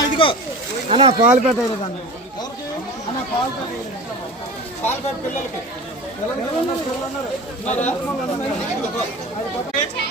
ఇదిగో అన్న పాలు పెట్టలేదు అన్న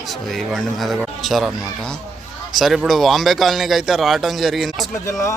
సో ఈ బండి మీద కూడా వచ్చారనమాట సరే ఇప్పుడు వాంబే కాలనీకి అయితే రావటం జరిగింది. జిల్లా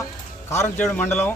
కారంచేడు మండలం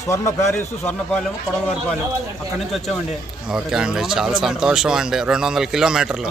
స్వర్ణ ప్యారిస్ స్వర్ణపాలెం కొడవవారిపాలెం అక్కడి నుంచి వచ్చామండి. ఓకే అండి. చాలా సంతోషం అండి. రెండు వందల కిలోమీటర్లు.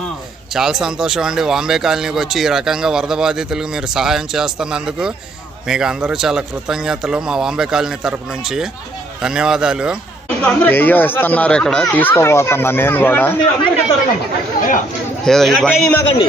చాలా సంతోషం అండి. వాంబే కాలనీకి వచ్చి ఈ రకంగా వరద బాధితులకు మీరు సహాయం చేస్తున్నందుకు మీకు అందరూ చాలా కృతజ్ఞతలు మా వాంబే కాలనీ తరపు నుంచి. ధన్యవాదాలు. ఏయో ఇస్తున్నారు ఇక్కడ. తీసుకోబోతున్నా నేను కూడా. ఏదో బండి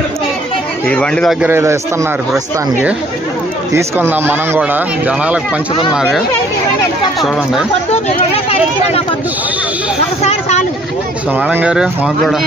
ఈ బండి దగ్గర ఏదో ఇస్తున్నారు ప్రస్తుతానికి. తీసుకుందాం మనం కూడా. జనాలకు పంచుతున్నారు. చూడండి. సో మేడం గారు మాకు కూడా.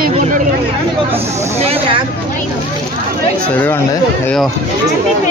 సో ఇదిగోండి అయ్యో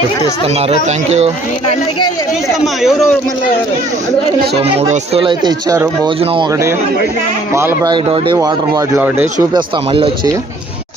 గిఫ్ట్ ఇస్తున్నారు. థ్యాంక్ యూ సో మూడు వస్తువులు అయితే ఇచ్చారు. భోజనం ఒకటి పాల ప్యాకెట్ ఒకటి వాటర్ బాటిల్ ఒకటి. చూపిస్తాం మళ్ళీ వచ్చి.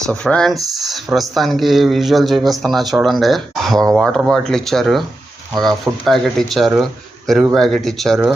సో ఫ్రెండ్స్ ప్రస్తుతానికి విజువల్ చూపిస్తున్నా చూడండి. ఒక వాటర్ బాటిల్ ఇచ్చారు. ఒక ఫుడ్ ప్యాకెట్ ఇచ్చారు. పెరుగు ప్యాకెట్ ఇచ్చారు.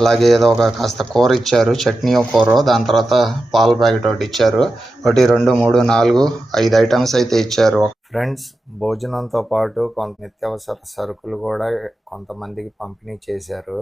అలాగే ఏదో ఒక కాస్త కూర ఇచ్చారు చట్నీ కూర దాని తర్వాత పాల ప్యాకెట్ ఒకటి ఇచ్చారు. ఒకటి రెండు మూడు నాలుగు ఐదు ఐటమ్స్ అయితే ఇచ్చారు. ఫ్రెండ్స్ భోజనంతో పాటు కొంత నిత్యావసర సరుకులు కూడా కొంతమందికి పంపిణీ చేశారు.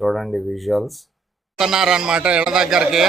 చూడండి విజువల్స్ అనమాట ఇళ్ళ దగ్గరికి.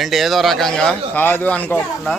ఏంటి ఏదో రకంగా? కాదు అనుకోకుండా.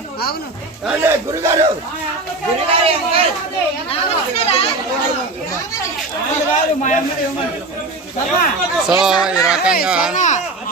సో ఈ రకంగా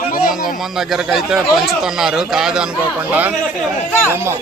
గుమ్మం గుమ్మం దగ్గరకు అయితే పంచుతున్నారు. కాదు అనుకోకుండా గుమ్మం.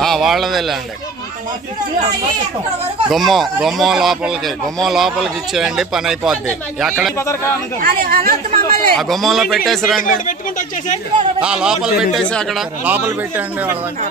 ఆ, వాళ్ళదేలేండి గుమ్మం గుమ్మం లోపలికి గుమ్మం లోపలికి ఇచ్చేయండి పని అయిపోద్ది. ఎక్కడ? ఆ గుమ్మంలో పెట్టేసి రండి. లోపల పెట్టేసి అక్కడ లోపల పెట్టండి వాళ్ళ దగ్గర.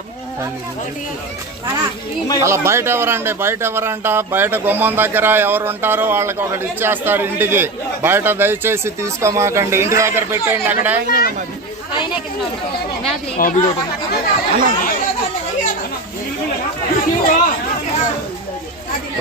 అలా బయట ఎవరండి? బయట ఎవరంట? బయట గుమ్మం దగ్గర ఎవరు ఉంటారో వాళ్ళకి ఒకటి ఇచ్చేస్తారు ఇంటికి. బయట దయచేసి తీసుకోమాకండి. ఇంటి దగ్గర పెట్టండి అక్కడ.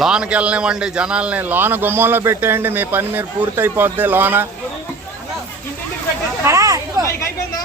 లోనకి వెళ్ళనివ్వండి జనాల్ని. లోన గుమ్మంలో పెట్టేయండి. మీ పని మీరు పూర్తయిపోద్ది లోన.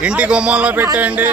ఇంటి గుమ్మంలో పెట్టేయండి.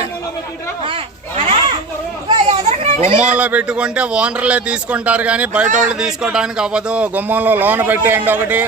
గుమ్మంలో పెట్టుకుంటే ఓనర్లే తీసుకుంటారు కానీ బయట వాళ్ళు తీసుకోవడానికి అవ్వదు. గుమ్మంలో లోన పెట్టేయండి ఒకటి.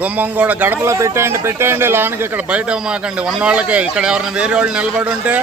గుమ్మం కూడా గడపలో పెట్టేయండి పెట్టేయండి. లోనకి ఇక్కడ బయట మాకండి. ఉన్నవాళ్ళకే ఇక్కడ ఎవరైనా వేరే వాళ్ళు నిలబడి ఉంటే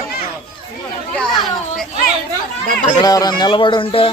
ఇక్కడ ఎవరైనా నిలబడి ఉంటే.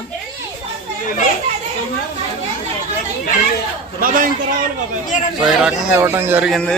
సో ఈ రకంగా ఇవ్వటం జరిగింది.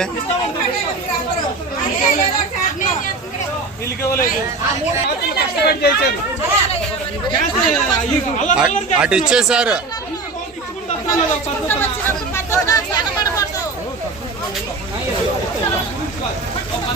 అటు పద్ధతి.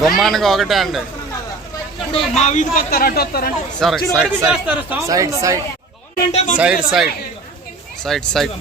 గుమ్మానికి ఒకటే అండి. సరే side side side side side. Side side. Side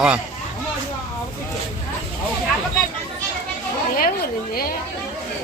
ఆ,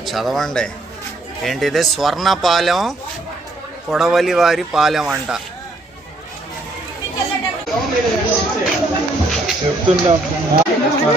చదవండి. ఏంటిది? స్వర్ణపాలెం కొడవలి వారి పాలెం అంట.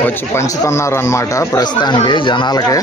వచ్చి పంచుతున్నారు అనమాట ప్రస్తుతానికి జనాలకి.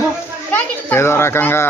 ఏదో రకంగా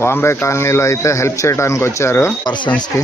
బాంబే కాలనీలో అయితే హెల్ప్ చేయడానికి వచ్చారు పర్సన్స్కి.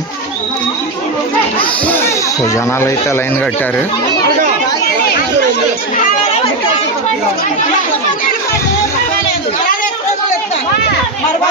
సో జనాలు అయితే లైన్ కట్టారు.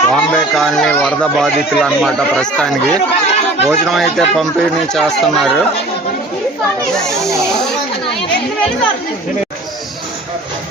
బాంబే కాలనీ వరద బాధితులు అన్నమాట ప్రస్తుతానికి. భోజనం అయితే పంపిణీ చేస్తున్నారు.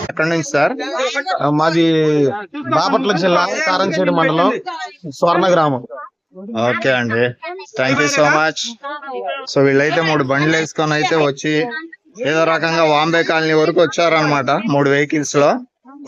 ఎక్కడి నుంచి సార్? మాది బాపట్ల జిల్లా కారంచేడు మండలం స్వర్ణ గ్రామం. ఓకే అండి. Thank you so much so వీళ్ళైతే మూడు బండ్లు వేసుకొని అయితే వచ్చి ఏదో రకంగా వాంబే కాలనీ వరకు వచ్చారనమాట మూడు వెహికల్స్లో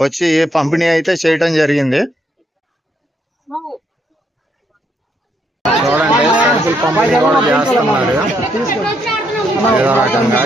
వచ్చి పంపిణీ అయితే చేయటం జరిగింది. చూడండి సరుకులు పంపిణీ కూడా చేస్తున్నారు ఏదో రకంగా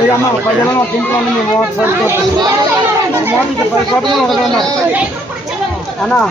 అన్నా